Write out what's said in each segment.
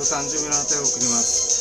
と30秒の値を送ります。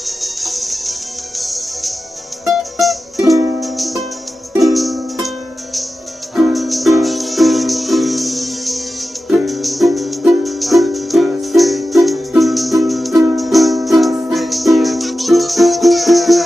Thank you.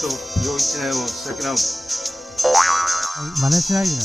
と陽一ねを真似しないでな、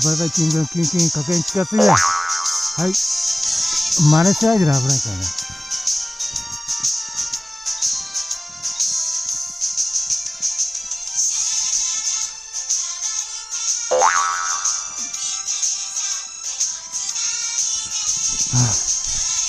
バイバイキングのキンキン、確認近づいて。はい。真似しないでね、危ないからね。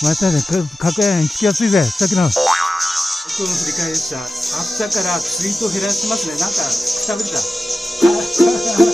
真似しないで、確認につきやすいぜ、さっきの。今日の振り返りでした。朝からツイート減らしてますね。なんか、くたびれた。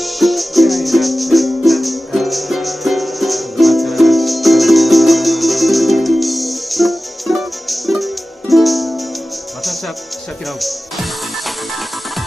Sat Satirão.